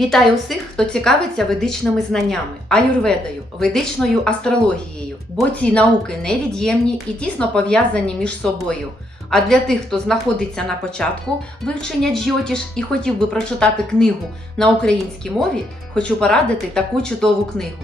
Вітаю усіх, хто цікавиться ведичними знаннями, аюрведою, ведичною астрологією, бо ці науки невід'ємні і тісно пов'язані між собою. А для тих, хто знаходиться на початку вивчення джйотіш і хотів би прочитати книгу на українській мові, хочу порадити таку чудову книгу.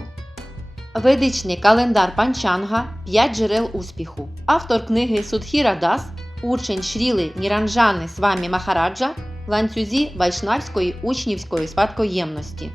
Ведичний календар Панчанга П'ять джерел успіху. Автор книги Судхіра Дас, учень Шріли Ніранджани Свамі Махараджа, ланцюзі вайшнавської учнівської спадкоємності.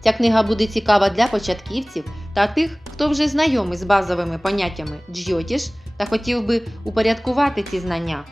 Ця книга буде цікава для початківців та тих, хто вже знайомий з базовими поняттями джйотіш та хотів би упорядкувати ці знання,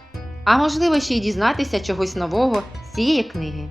а можливо ще й дізнатися чогось нового з цієї книги.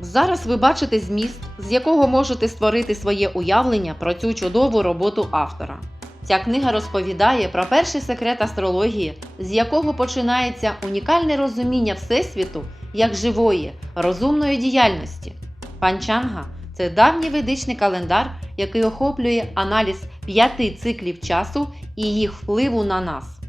Зараз ви бачите зміст, з якого можете створити своє уявлення про цю чудову роботу автора. Ця книга розповідає про перший секрет астрології, з якого починається унікальне розуміння Всесвіту як живої, розумної діяльності. Панчанга це давній ведичний календар, який охоплює аналіз п'яти циклів часу і їх впливу на нас.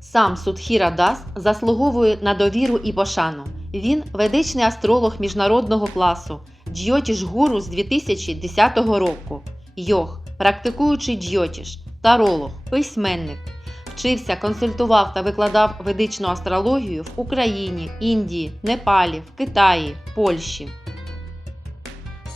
Сам Судхіра Дас заслуговує на довіру і пошану. Він ведичний астролог міжнародного класу, джйотіш гуру з 2010 року, йог, практикуючий джйотіш, таролог, письменник. Вчився, консультував та викладав ведичну астрологію в Україні, Індії, Непалі, в Китаї, Польщі.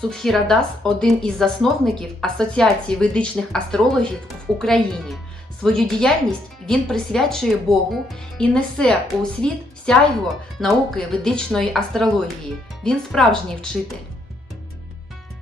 Судхіра Дас – один із засновників Асоціації ведичних астрологів в Україні. Свою діяльність він присвячує Богу і несе у світ сяйво науки ведичної астрології. Він справжній вчитель.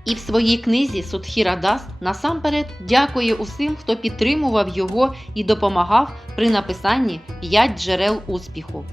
І в своїй книзі Судхіра Дас насамперед дякує усім, хто підтримував його і допомагав при написанні п'ять джерел успіху.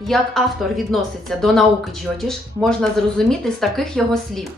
Як автор відноситься до науки Джотіш, можна зрозуміти з таких його слів.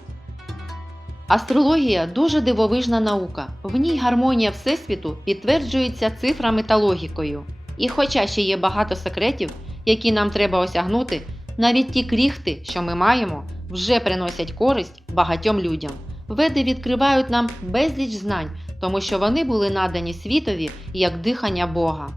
Астрологія дуже дивовижна наука. В ній гармонія Всесвіту підтверджується цифрами та логікою. І хоча ще є багато секретів, які нам треба осягнути, навіть ті кріхти, що ми маємо, вже приносять користь багатьом людям. Веди відкривають нам безліч знань, тому що вони були надані світові як дихання Бога.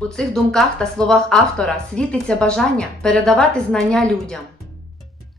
У цих думках та словах автора світиться бажання передавати знання людям.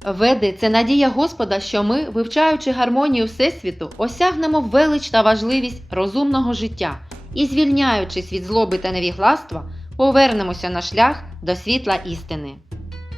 Веди це надія Господа, що ми, вивчаючи гармонію Всесвіту, осягнемо велич та важливість розумного життя і, звільняючись від злоби та невігластва, повернемося на шлях до світла істини.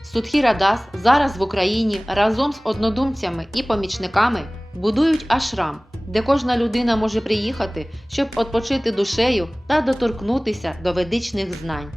Судхіра Дас зараз в Україні разом з однодумцями і помічниками будують ашрам, де кожна людина може приїхати, щоб відпочити душею та доторкнутися до ведичних знань.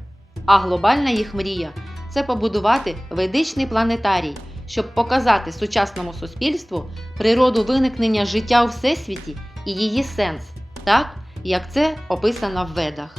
А глобальна їх мрія це побудувати ведичний планетарій, щоб показати сучасному суспільству природу виникнення життя у всесвіті і її сенс, так як це описано в ведах.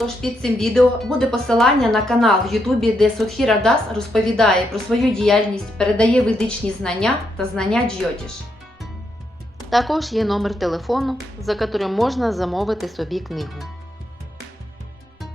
Тож під цим відео буде посилання на канал в Ютубі, де Судхіра Дас розповідає про свою діяльність, передає ведичні знання та знання Джйотіш. Також є номер телефону, за яким можна замовити собі книгу.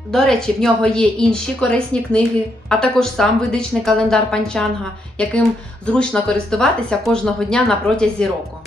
До речі, в нього є інші корисні книги, а також сам ведичний календар Панчанга, яким зручно користуватися кожного дня на протязі року.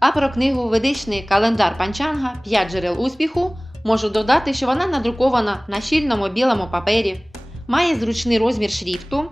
А про книгу Ведичний календар Панчанга 5 джерел успіху можу додати, що вона надрукована на щільному білому папері, має зручний розмір шрифту,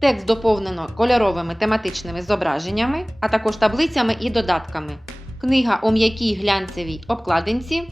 текст доповнено кольоровими тематичними зображеннями, а також таблицями і додатками. Книга у м'якій глянцевій обкладинці.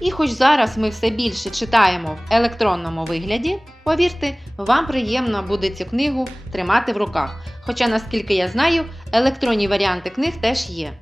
І хоч зараз ми все більше читаємо в електронному вигляді, повірте, вам приємно буде цю книгу тримати в руках. Хоча, наскільки я знаю, електронні варіанти книг теж є.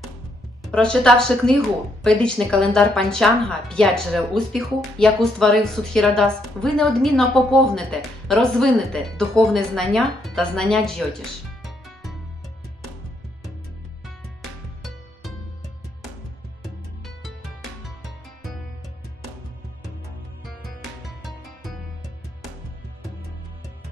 Прочитавши книгу Ведичний календар Панчанга П'ять джерел успіху, яку створив Судхірадас, ви неодмінно поповните, розвинете духовне знання та знання Джйотіш.